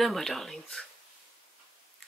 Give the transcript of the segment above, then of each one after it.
Hello, my darlings.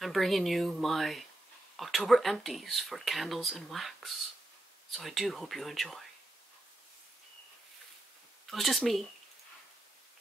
I'm bringing you my October empties for candles and wax. So I do hope you enjoy. It was just me.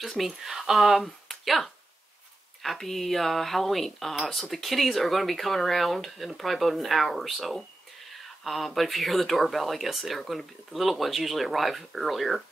Just me. Um, yeah. Happy uh, Halloween. Uh, so the kitties are going to be coming around in probably about an hour or so. Uh, but if you hear the doorbell, I guess they're going to be, the little ones usually arrive earlier.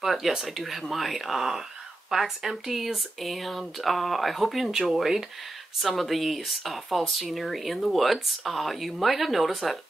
But yes, I do have my uh, wax empties and uh, I hope you enjoyed some of the uh, fall scenery in the woods. Uh, you might have noticed that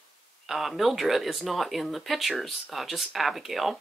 uh, Mildred is not in the pictures, uh, just Abigail.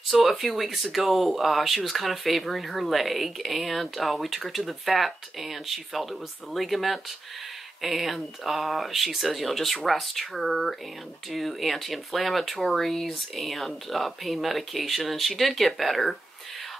So a few weeks ago, uh, she was kind of favoring her leg and we took her to the vet and she felt it was the ligament and uh, she says, you know, just rest her and do anti-inflammatories and uh, pain medication. And she did get better.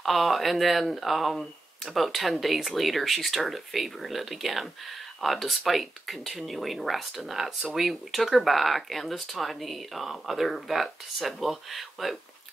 Uh, and then um, about 10 days later, she started favoring it again, uh, despite continuing rest and that. So we took her back, and this time the uh, other vet said, well,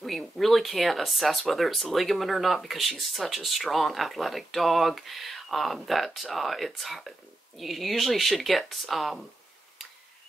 we really can't assess whether it's a ligament or not because she's such a strong athletic dog um, that uh, it's you usually should get um,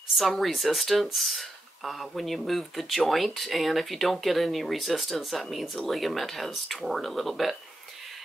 some resistance uh, when you move the joint and if you don't get any resistance that means the ligament has torn a little bit.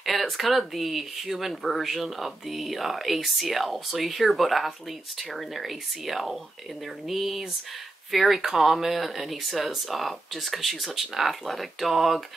And it's kind of the human version of the uh, ACL so you hear about athletes tearing their ACL in their knees. Very common and he says uh, just because she's such an athletic dog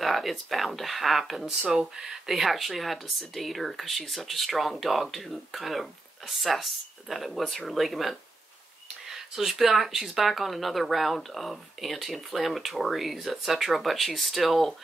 that it's bound to happen. So they actually had to sedate her because she's such a strong dog to kind of assess that it was her ligament so she's back, she's back on another round of anti-inflammatories, etc., but she still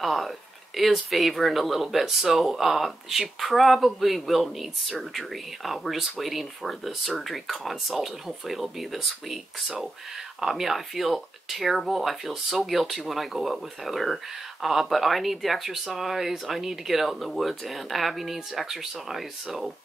uh, is favoring a little bit. So uh, she probably will need surgery. Uh, we're just waiting for the surgery consult, and hopefully it'll be this week. So um, yeah, I feel terrible. I feel so guilty when I go out without her. Uh, but I need the exercise. I need to get out in the woods, and Abby needs exercise. So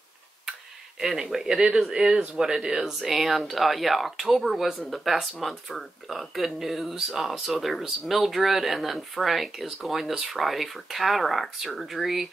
anyway, it, it is it is what it is, and uh, yeah, October wasn't the best month for uh, good news. Uh, so there was Mildred, and then Frank is going this Friday for cataract surgery.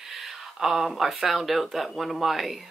Um, I found out that one of my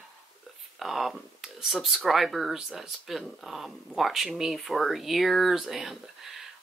um, subscribers that's been um, watching me for years and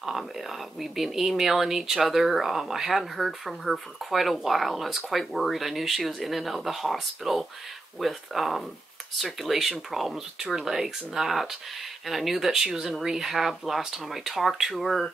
um, uh, we've been emailing each other. Um, I hadn't heard from her for quite a while and I was quite worried. I knew she was in and out of the hospital with um, circulation problems with her legs and that. And I knew that she was in rehab last time I talked to her.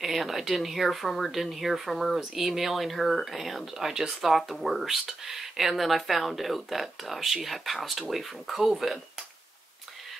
And I didn't hear from her, didn't hear from her, was emailing her, and I just thought the worst. And then I found out that uh, she had passed away from COVID.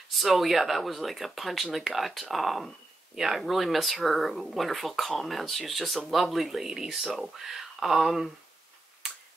So yeah, that was like a punch in the gut. Um, yeah, I really miss her wonderful comments. She was just a lovely lady. So um,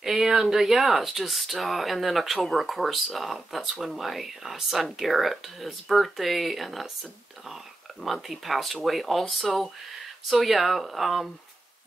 and uh, yeah, it's just, uh, and then October, of course, uh, that's when my uh, son Garrett, his birthday, and that's the uh, month he passed away also. So yeah, um,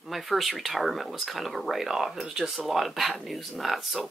my first retirement was kind of a write-off. It was just a lot of bad news and that. So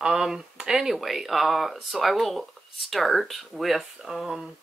um, anyway, uh, so I will start with um,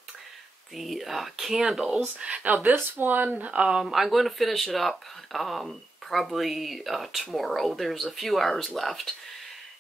the candles. Now this one, um, I'm going to finish it up um, probably uh, tomorrow. There's a few hours left.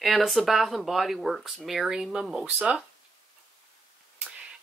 And it's a Bath & Body Works Mary Mimosa.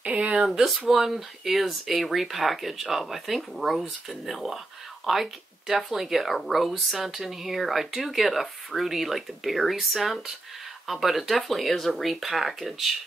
And this one is a repackage of, I think, Rose Vanilla. I definitely get a rose scent in here. I do get a fruity, like the berry scent, uh, but it definitely is a repackage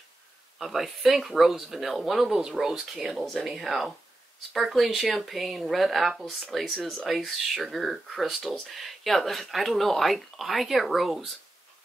of, I think, Rose Vanilla. One of those rose candles, anyhow. Sparkling champagne, red apple slices, ice, sugar, crystals. Yeah, I don't know. I, I get rose.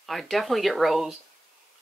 I definitely get rose.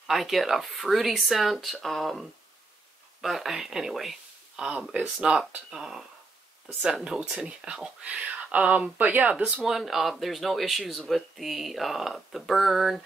I get a fruity scent. Um, but I, anyway, um, it's not uh, the scent notes anyhow. Um, but yeah, this one, uh, there's no issues with the uh, the burn.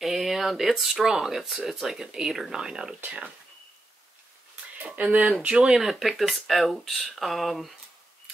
And it's strong. It's, it's like an 8 or 9 out of 10. And then Julian had picked this out um,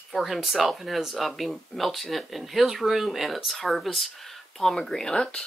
for himself and has uh, been melting it in his room and it's Harvest Pomegranate.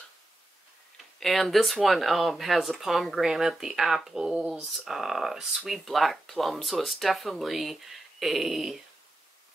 And this one um, has a pomegranate, the apples, uh, sweet black plum, so it's definitely a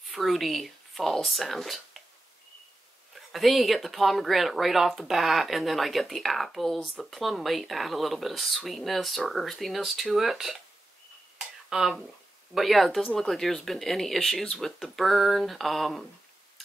fruity fall scent. I think you get the pomegranate right off the bat, and then I get the apples. The plum might add a little bit of sweetness or earthiness to it. Um, but yeah, it doesn't look like there's been any issues with the burn. Um,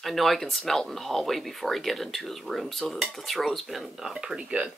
I know I can smell it in the hallway before I get into his room, so the, the throw's been uh, pretty good.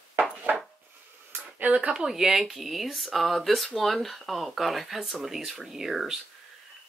And a couple Yankees. Uh, this one, oh god, I've had some of these for years.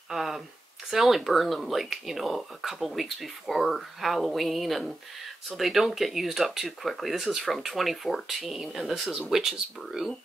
Um, because I only burn them like, you know, a couple weeks before Halloween, and so they don't get used up too quickly. This is from 2014, and this is Witch's Brew.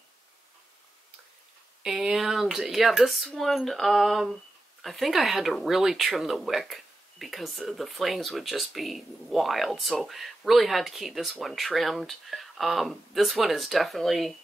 And yeah, this one, um, I think I had to really trim the wick because the flames would just be wild. So really had to keep this one trimmed. Um, this one is definitely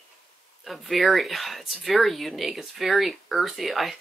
a very, it's very unique. It's very earthy. I,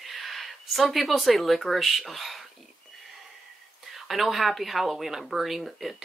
some people say licorice. I know Happy Halloween, I'm burning it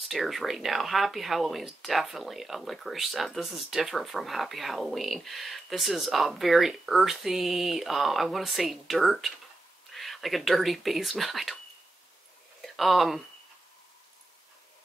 downstairs right now. Happy Halloween is definitely a licorice scent. This is different from Happy Halloween. This is uh, very earthy, uh, I want to say dirt, like a dirty basement. I don't, um,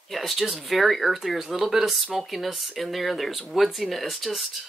yeah, it's just very earthy. There's a little bit of smokiness in there. There's woodsiness. It's just,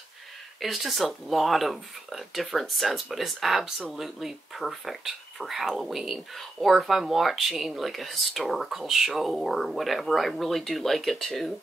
it's just a lot of uh, different scents, but it's absolutely perfect for Halloween. Or if I'm watching like a historical show or whatever, I really do like it too.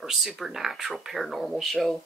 Or supernatural, paranormal show.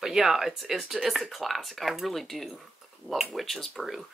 But yeah, it's, it's, it's a classic. I really do love Witch's Brew.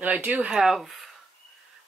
And I do have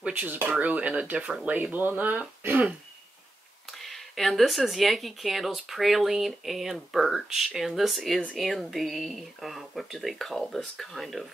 Witch's Brew in a different label in that. And this is Yankee Candles Praline and Birch. And this is in the, uh, what do they call this kind of?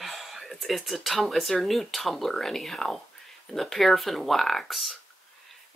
it's, it's a tum it's their new tumbler anyhow. In the paraffin wax.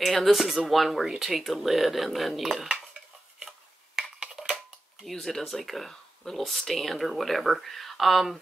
And this is the one where you take the lid and then you use it as like a little stand or whatever. Um,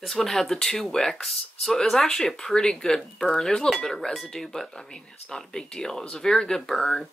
this one had the two wicks, so it was actually a pretty good burn. There's a little bit of residue, but I mean, it's not a big deal. It was a very good burn.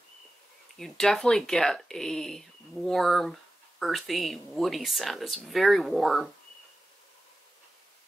You definitely get a warm, earthy, woody scent. It's very warm.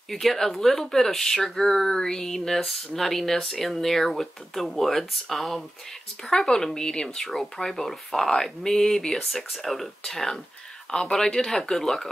You get a little bit of sugariness, nuttiness in there with the, the woods. Um, it's probably about a medium throw, probably about a 5, maybe a 6 out of 10. Uh, but I did have good luck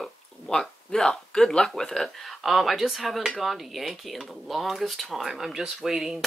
what yeah, good luck with it. Um, I just haven't gone to Yankee in the longest time. I'm just waiting.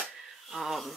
Um,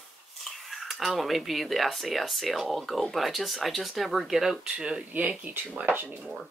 I don't know, maybe the SAS sale will go, but I just I just never get out to Yankee too much anymore.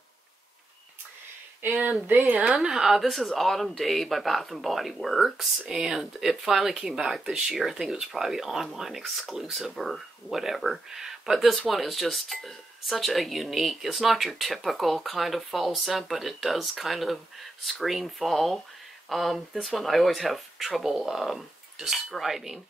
And then uh, this is Autumn Day by Bath and Body Works, and it finally came back this year. I think it was probably online exclusive or whatever. But this one is just such a unique, it's not your typical kind of fall scent, but it does kind of scream fall. Um, this one I always have trouble um, describing.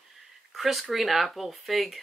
Crisp green apple, fig,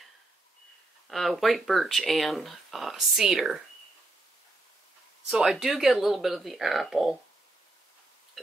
uh, white birch, and uh, cedar. So I do get a little bit of the apple.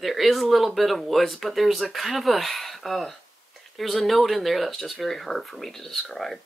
There is a little bit of woods, but there's a kind of a, uh, there's a note in there that's just very hard for me to describe.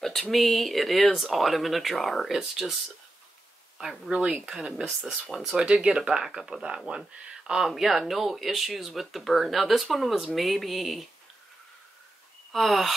But to me, it is autumn in a jar. It's just, I really kind of miss this one. So I did get a backup of that one. Um, yeah, no issues with the burn. Now this one was maybe uh,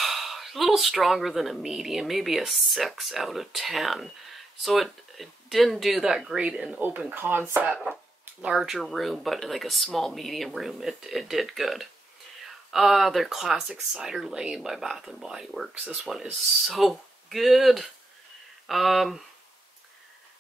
a little stronger than a medium, maybe a 6 out of 10. So it didn't do that great in open concept, larger room, but like a small medium room, it, it did good. Uh, their classic Cider Lane by Bath & Body Works. This one is so good. Um,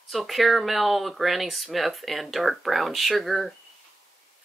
so caramel, Granny Smith, and dark brown sugar.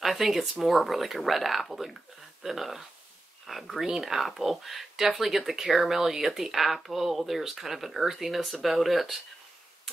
I think it's more of like a red apple than, than a, a green apple. Definitely get the caramel, you get the apple. There's kind of an earthiness about it.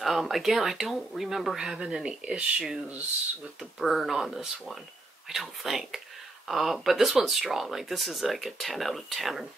Um, again, I don't remember having any issues with the burn on this one. I don't think. Uh, but this one's strong. Like this is like a 10 out of 10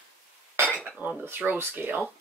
on the throw scale.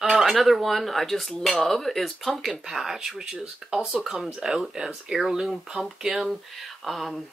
Uh, another one I just love is Pumpkin Patch, which is also comes out as heirloom pumpkin. Um,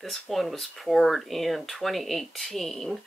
this one was poured in 2018.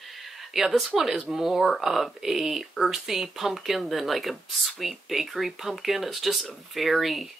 Yeah, this one is more of a earthy pumpkin than like a sweet bakery pumpkin. It's just a very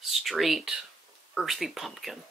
straight earthy pumpkin.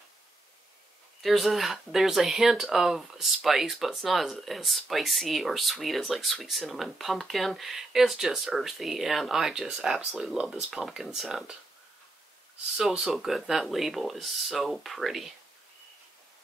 There's a there's a hint of spice, but it's not as, as spicy or sweet as like sweet cinnamon pumpkin. It's just earthy, and I just absolutely love this pumpkin scent. So, so good. That label is so pretty.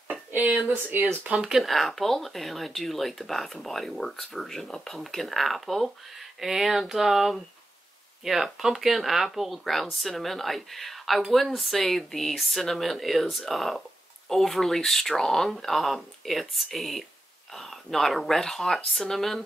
And this is Pumpkin Apple, and I do like the Bath & Body Works version of Pumpkin Apple. And, um, yeah, Pumpkin, Apple, Ground Cinnamon. I, I wouldn't say the cinnamon is uh, overly strong. Um, it's a uh, not a red hot cinnamon.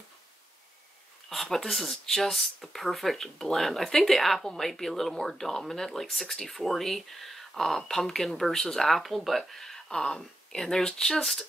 Oh, but this is just the perfect blend. I think the apple might be a little more dominant, like 60-40 uh, pumpkin versus apple, but um, and there's just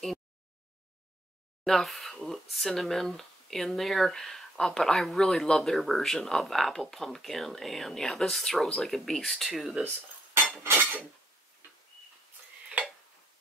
enough cinnamon in there. Uh, but I really love their version of apple pumpkin, and yeah, this throws like a beast too, this apple pumpkin.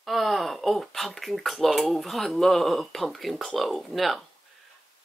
Oh, oh, pumpkin clove. I love pumpkin clove. Now,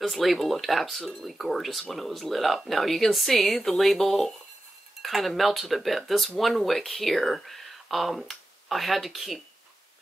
this label looked absolutely gorgeous when it was lit up. Now, you can see the label kind of melted a bit. This one wick here, um, I had to keep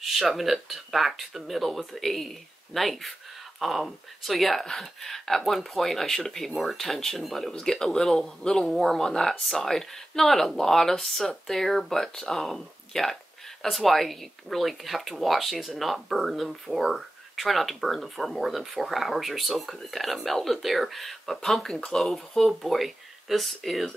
shoving it back to the middle with a knife. Um, so yeah, at one point I should have paid more attention, but it was getting a little little warm on that side. Not a lot of soot there, but um, yeah, that's why you really have to watch these and not burn them for, try not to burn them for more than four hours or so because it kind of melted there. But pumpkin clove, oh boy, this is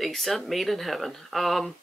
a scent made in heaven. Um,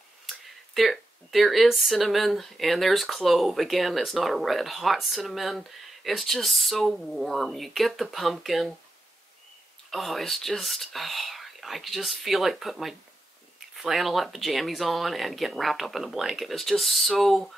there, there is cinnamon and there's clove. Again, it's not a red hot cinnamon. It's just so warm. You get the pumpkin. Oh, it's just, oh, I just feel like putting my flannelette pajamas on and getting wrapped up in a blanket. It's just so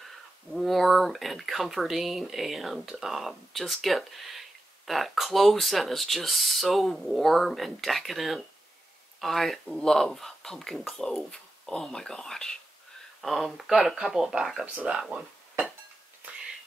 warm and comforting and um, just get that clove scent is just so warm and decadent. I love pumpkin clove. Oh my gosh. Um, got a couple of backups of that one.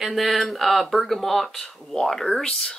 And then uh, Bergamot Waters.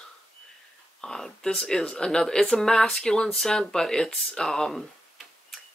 Uh, this is another, it's a masculine scent, but it's um,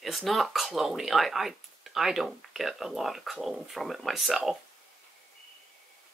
it's not cloney. I, I, I don't get a lot of clone from it myself.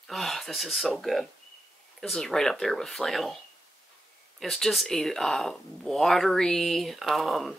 Oh, this is so good. This is right up there with flannel. It's just a uh, watery, um,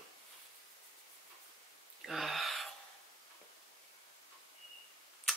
uh,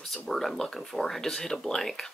what's the word I'm looking for? I just hit a blank.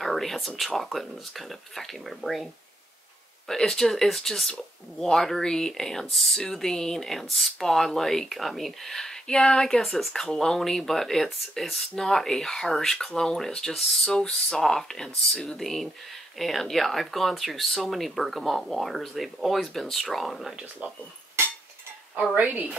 I already had some chocolate and it's kind of affecting my brain. But it's just it's just watery and soothing and spa-like. I mean, yeah, I guess it's cologne but it's it's not a harsh cologne. It's just so soft and soothing. And yeah, I've gone through so many bergamot waters. They've always been strong, and I just love them. Alrighty.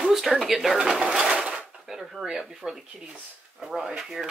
Who's starting to get dark. Better hurry up before the kitties arrive here.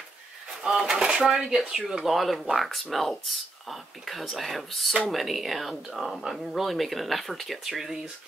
Um, I'm trying to get through a lot of wax melts uh, because I have so many, and um, I'm really making an effort to get through these.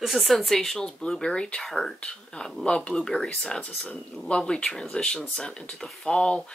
This is Scentsational's Blueberry Tart. I love blueberry scents. It's a lovely transition scent into the fall.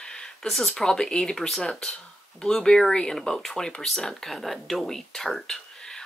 This is probably 80% blueberry and about 20% kind of that doughy tart.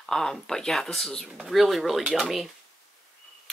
Um, but yeah, this is really, really yummy.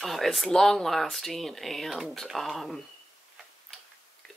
Uh, it's long lasting and um,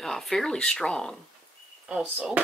uh, fairly strong also.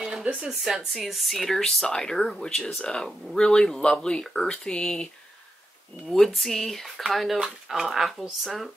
And this is Scentsy's Cedar Cider, which is a really lovely, earthy, woodsy kind of uh, apple scent.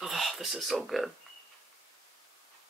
Oh, this is so good.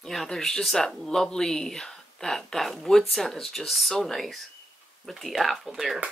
Yeah, there's just that lovely, that, that wood scent is just so nice with the apple there.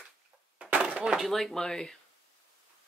Oh, do you like my,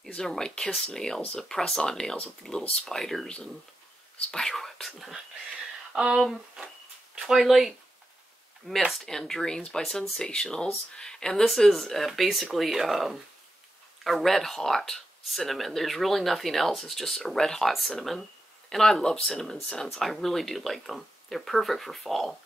these are my kiss nails, the press-on nails with the little spiders and spider webs and that. Um, Twilight Mist and Dreams by Scentsationals. And this is uh, basically um, a red hot cinnamon. There's really nothing else. It's just a red hot cinnamon. And I love cinnamon scents. I really do like them. They're perfect for fall.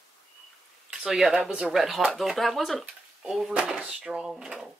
So yeah, that was a red hot, though that wasn't overly strong though.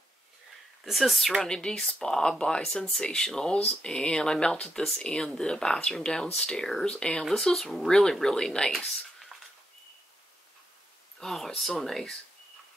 This is Serenity Spa by Scentsationals, and I melted this in the bathroom downstairs, and this was really, really nice. Oh, it's so nice.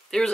There's,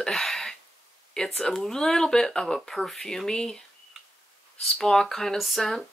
it's a little bit of a perfumy spa kind of scent,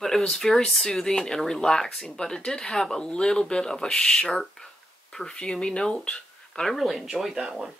but it was very soothing and relaxing, but it did have a little bit of a sharp perfumy note, but I really enjoyed that one.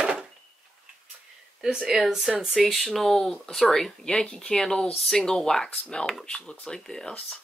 This is Sensational, sorry, Yankee Candle Single Wax Melt, which looks like this.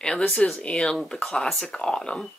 And this is in the classic autumn.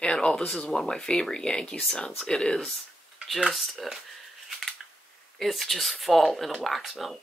And oh, this is one of my favorite Yankee scents. It is just, uh, it's just fall in a wax melt.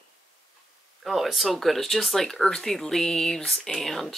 Oh, it's so good. It's just like earthy leaves and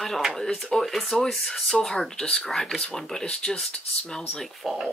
I don't know. It's, it's always so hard to describe this one, but it just smells like fall.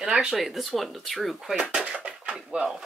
And actually, this one threw quite, quite well.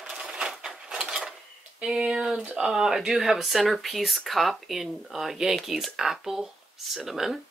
And uh, I do have a centerpiece cup in uh, Yankees Apple Cinnamon.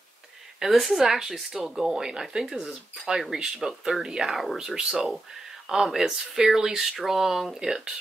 And this is actually still going. I think this has probably reached about 30 hours or so. Um, it's fairly strong. It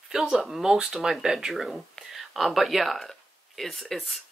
fills up most of my bedroom. Um, but yeah, it's, it's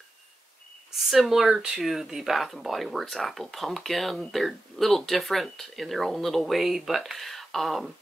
similar to the Bath & Body Works Apple Pumpkin. They're a little different in their own little way, but um,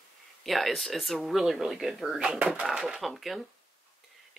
yeah, it's, it's a really, really good version of Apple Pumpkin.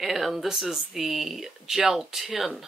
And this is the gel tin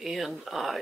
in uh,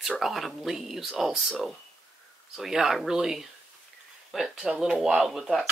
of autumn leaves also. So yeah, I really went a little wild with that.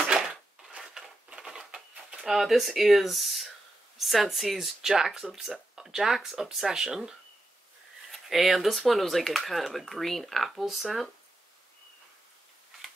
Uh, this is Scentsy's Jack's Obs Jack's Obsession. And this one was like a kind of a green apple scent.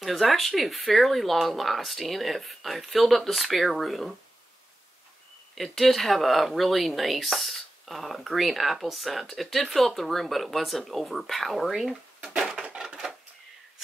It was actually fairly long lasting. If I filled up the spare room, it did have a really nice uh, green apple scent. It did fill up the room, but it wasn't overpowering.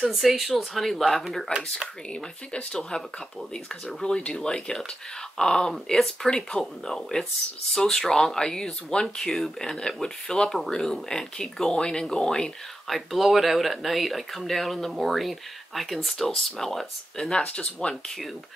Scentsationals Honey Lavender Ice Cream. I think I still have a couple of these because I really do like it. Um, it's pretty potent though. It's so strong. I use one cube and it would fill up a room and keep going and going. I blow it out at night. I come down in the morning. I can still smell it. And that's just one cube.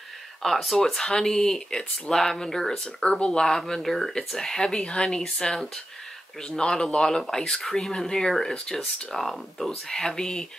Uh, so it's honey, it's lavender, it's an herbal lavender, it's a heavy honey scent. There's not a lot of ice cream in there. It's just um, those heavy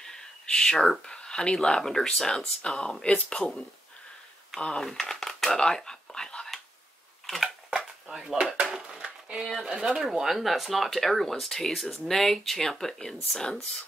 sharp honey lavender scents. Um, it's potent, um, but I, I love it. Oh, I love it. And another one that's not to everyone's taste is Nag Champa Incense.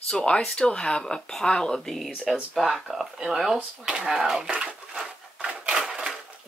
So I still have a pile of these as backup. And I also have,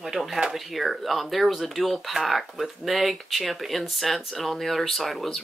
oh, I don't have it here, um, there was a dual pack with Nag Champa Incense and on the other side was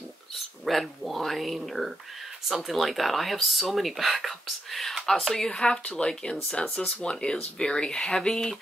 red wine or something like that. I have so many backups. Uh, so you have to like incense. This one is very heavy.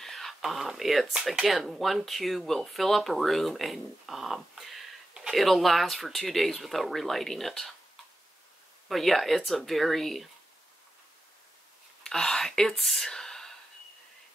Um, it's, again, one cube will fill up a room and um, it'll last for two days without relighting it. But yeah, it's a very, uh, it's,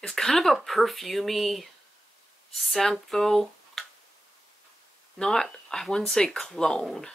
it's kind of a perfumey scent though. Not, I wouldn't say cologne.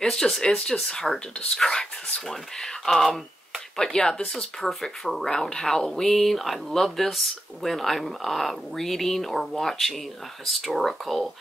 It's just, it's just hard to describe this one. Um, but yeah, this is perfect for around Halloween. I love this when I'm uh, reading or watching a historical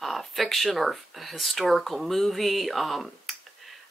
uh, fiction or historical movie, um,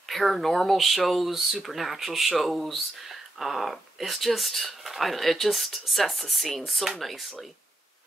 paranormal shows, supernatural shows. Uh, it's just, I, it just sets the scene so nicely.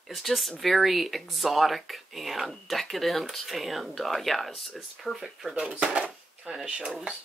It's just very exotic and decadent and uh, yeah, it's, it's perfect for those kind of shows.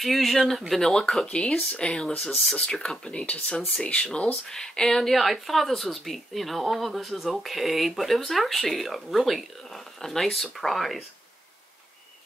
Fusion Vanilla Cookies, and this is sister company to Scentsationals. And yeah, I thought this was, be you know, oh, this is okay, but it was actually a really uh, a nice surprise.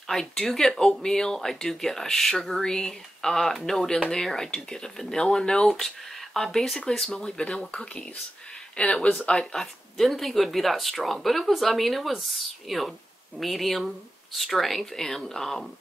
I do get oatmeal, I do get a sugary uh, note in there, I do get a vanilla note. Uh, basically smell like vanilla cookies and it was I, I didn't think it would be that strong but it was I mean it was you know medium strength and um,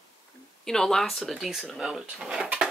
you know lasted a decent amount of time.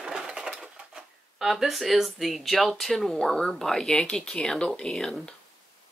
Uh, this is the gel tin warmer by Yankee Candle in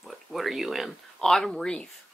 what what are you in? Autumn wreath.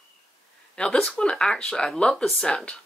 Now this one actually I love the scent.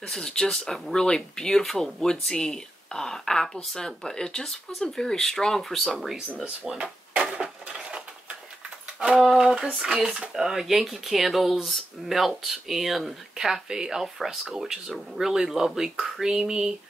This is just a really beautiful woodsy uh, apple scent, but it just wasn't very strong for some reason, this one. Uh, this is uh, Yankee Candles Melt in Cafe Al Fresco, which is a really lovely creamy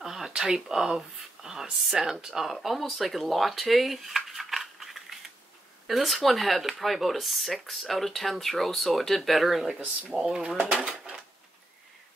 uh, type of uh, scent, uh, almost like a latte. And this one had probably about a 6 out of 10 throw, so it did better in like a smaller room.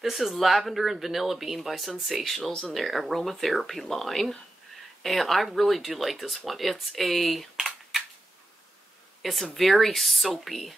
This is Lavender and Vanilla Bean by Scentsationals in their aromatherapy line. And I really do like this one. It's a it's a very soapy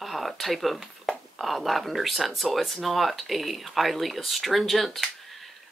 uh, type of uh, lavender scent. So it's not a highly astringent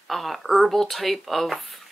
uh, herbal type of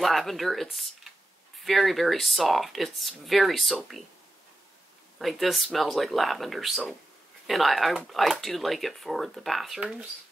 lavender. It's very, very soft. It's very soapy. Like this smells like lavender soap. And I, I, I do like it for the bathrooms.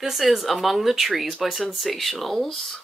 This is Among the Trees by Scentsationals.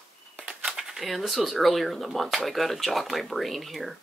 And this was earlier in the month, so I gotta jog my brain here.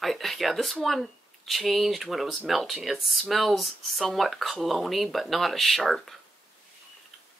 I Yeah, this one changed when it was melting. It smells somewhat cologne but not a sharp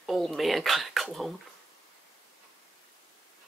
old man kind of cologne.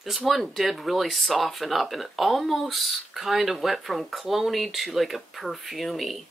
This one did really soften up and it almost kind of went from cologne to like a perfumey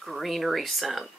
greenery scent.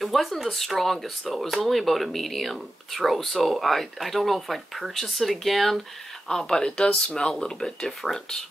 It wasn't the strongest though. It was only about a medium throw, so I, I don't know if I'd purchase it again, uh, but it does smell a little bit different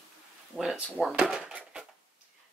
when it's warmed up.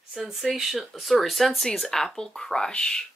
Sensation, sorry, Scentsy's Apple Crush.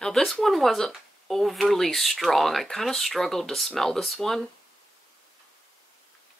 Now this one wasn't overly strong. I kind of struggled to smell this one.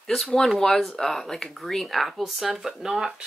This one was uh, like a green apple scent, but not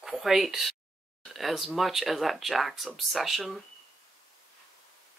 quite as much as that Jack's Obsession.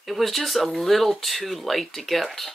It was just a little too light to get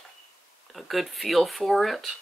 a good feel for it.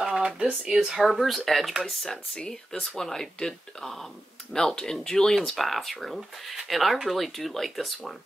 Uh, this is Harbor's Edge by Scentsy. This one I did um, melt in Julian's bathroom, and I really do like this one.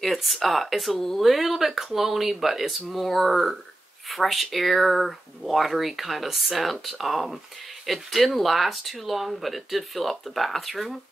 It's uh, it's a little bit cologne but it's more fresh air, watery kind of scent. Um, it didn't last too long, but it did fill up the bathroom.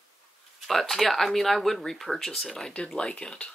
But yeah, I mean, I would repurchase it. I did like it.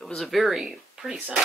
It was a very pretty scent.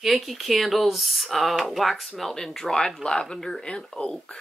Yankee Candles uh, Wax Melt in Dried Lavender and Oak.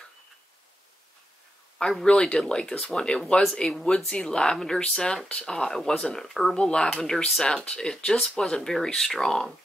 I really did like this one. It was a woodsy lavender scent. Uh, it wasn't an herbal lavender scent. It just wasn't very strong.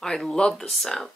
I love the scent.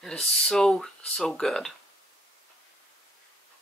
It is so, so good.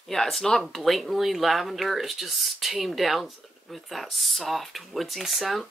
Yeah, it's not blatantly lavender. It's just tamed down with that soft woodsy scent.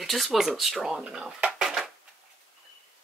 It just wasn't strong enough.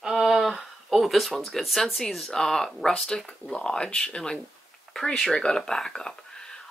Uh, oh, this one's good. Scentsy's uh, Rustic Lodge, and I'm pretty sure I got a backup.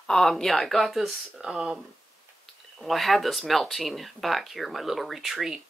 Um, yeah, I got this, um, well, I had this melting back here, my little retreat,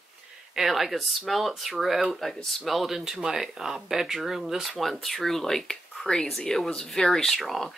and I could smell it throughout. I could smell it into my uh, bedroom. This one threw like crazy. It was very strong.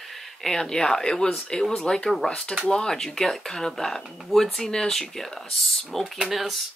And yeah, it was it was like a rustic lodge. You get kind of that woodsiness, you get a smokiness.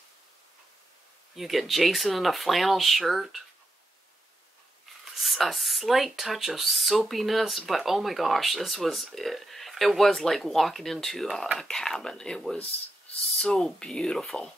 You get Jason in a flannel shirt. A slight touch of soapiness, but oh my gosh, this was, it, it was like walking into a, a cabin. It was so beautiful.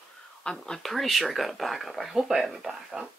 I'm, I'm pretty sure I got a backup. I hope I have a backup.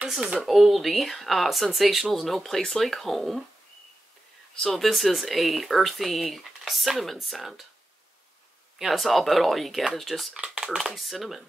This is an oldie, uh, Scentsationals No Place Like Home. So this is a earthy cinnamon scent. Yeah, that's all about all you get is just earthy cinnamon.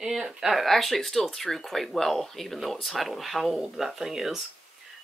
And uh, actually it still threw quite well, even though it's, I don't know how old that thing is.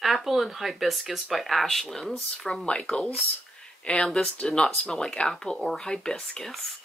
Apple and Hibiscus by Ashlands from Michaels. And this did not smell like apple or hibiscus.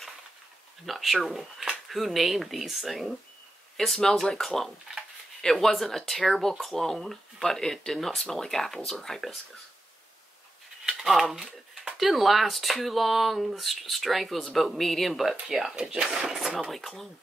I'm not sure who named these things. It smells like cologne. It wasn't a terrible clone, but it did not smell like apples or hibiscus. Um, didn't last too long. The strength was about medium, but yeah, it just it smelled like cologne.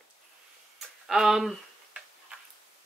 Um,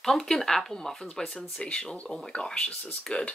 Pumpkin Apple Muffins by Scentsationals. Oh my gosh, this is good.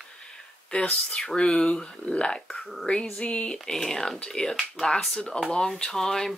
This threw like crazy and it lasted a long time.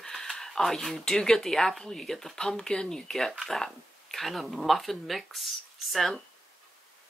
Uh, you do get the apple, you get the pumpkin, you get that kind of muffin mix scent.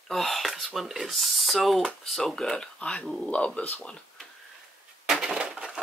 Oh, this one is so, so good. I love this one.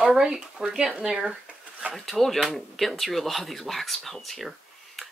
All right, we're getting there. I told you I'm getting through a lot of these wax melts here.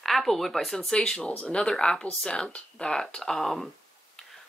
Applewood by Scentsationals, another apple scent that, um,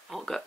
oh, got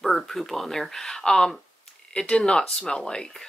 bird poop on there. Um, it did not smell like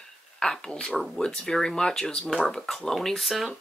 apples or woods very much. It was more of a cologne scent.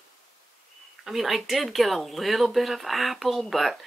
I mean, I did get a little bit of apple, but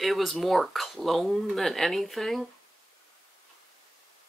it was more clone than anything.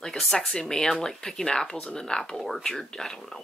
Like a sexy man, like picking apples in an apple orchard. I don't know.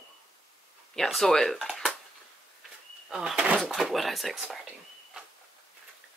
Yeah, so it uh, wasn't quite what I was expecting.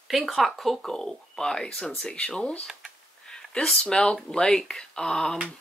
Pink Hot Cocoa by Scentsationals. This smelled like um,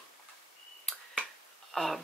uh,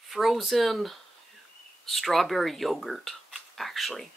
frozen strawberry yogurt, actually.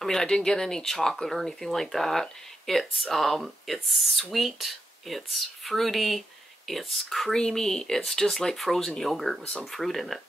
I mean, I didn't get any chocolate or anything like that. It's um, it's sweet, it's fruity, it's creamy. It's just like frozen yogurt with some fruit in it.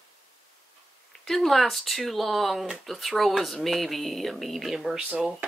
Didn't last too long. The throw was maybe a medium or so.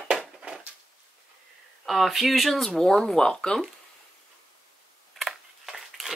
Uh, Fusion's Warm Welcome.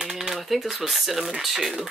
And I think this was cinnamon too.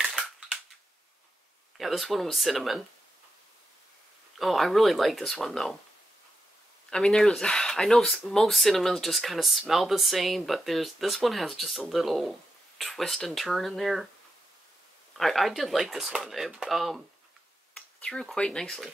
Yeah, this one was cinnamon. Oh, I really like this one though. I mean, there's, I know most cinnamons just kind of smell the same, but there's, this one has just a little twist and turn in there. I, I did like this one. It um, threw quite nicely.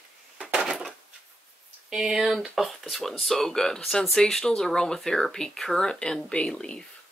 And, oh, this one's so good. Scentsationals Aromatherapy, Currant and Bay Leaf.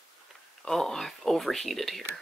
Oh, I've overheated here.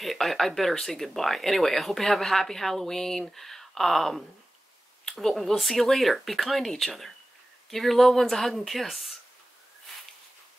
Okay, I, I better say goodbye. Anyway, I hope you have a happy Halloween. Um, we'll, we'll see you later. Be kind to each other. Give your loved ones a hug and kiss.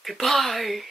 Goodbye.